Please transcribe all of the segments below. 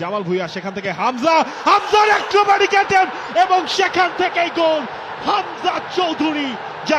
জামাল ভুইয়া, সেখান থেকে হামজা, হামজার এক্রোবাটিক অ্যাটেম্প এবং সেখান থেকেই গোল হামজা চৌধুরী যা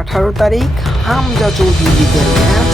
আঠারো তারিখ হামজা চৌধুরীদের ম্যাচ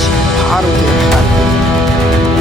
ভারতের সাথে।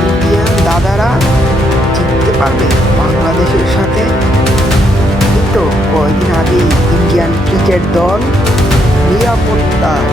ইন্ডিয়ান দাদারা জিততে পারবে বাংলাদেশের সাথে। কিন্তু কয়েকদিন আগেই ইন্ডিয়ান ক্রিকেট দল নিরাপত্তার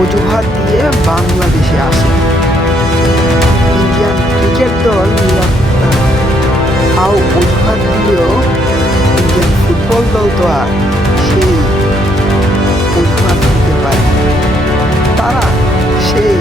অজুহাত দিয়ে বাংলাদেশে আসে। তাও অজুহাত দিলেও ইন্ডিয়ান ফুটবল দল তো আর সেই অজুহাত দিতে পারে তারা সেই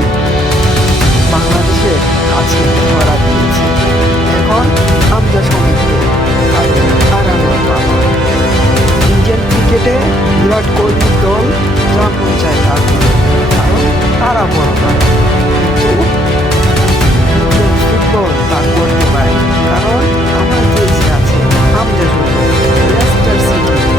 বাংলাদেশের কাছে ধরা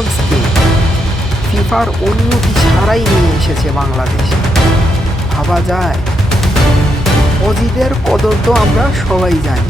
উইলিয়ামসকে ফিফার অনুমতি ছাড়াই নিয়ে এসেছে বাংলাদেশে। ভাবা যায়। অজিদের কদর তো আমরা সবাই জানি।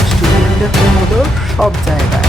অস্ট্রেলিয়ানদের কদর সব জায়গায়।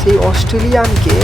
সেই অস্ট্রেলিয়ানকে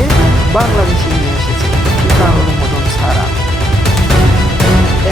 বাংলাদেশে নিয়ে এসেছে ফিফার অনুমোদন ছাড়া।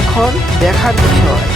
এখন দেখার বিষয়।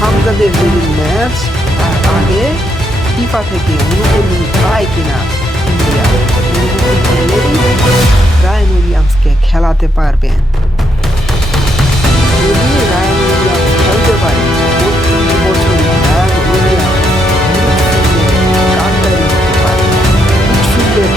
হামজাদের যদি ম্যাচ আগে ফিফা থেকে অনুমতি পায় খেলাতে পারবেন।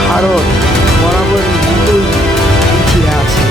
ভারত বরাবরের আছে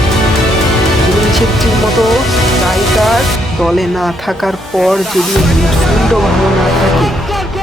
ছেত্রীর মতো স্ট্রাইকার দলে না থাকার পর যদি মিডফিল্ডও ভালো না থাকে,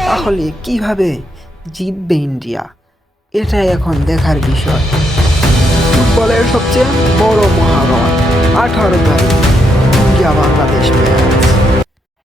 তাহলে কীভাবে জিতবে ইন্ডিয়া? এটাই এখন দেখার বিষয়। ফুটবলের সবচেয়ে বড় মহারণ আঠারো তারিখ ইন্ডিয়া বাংলাদেশ ম্যাচ।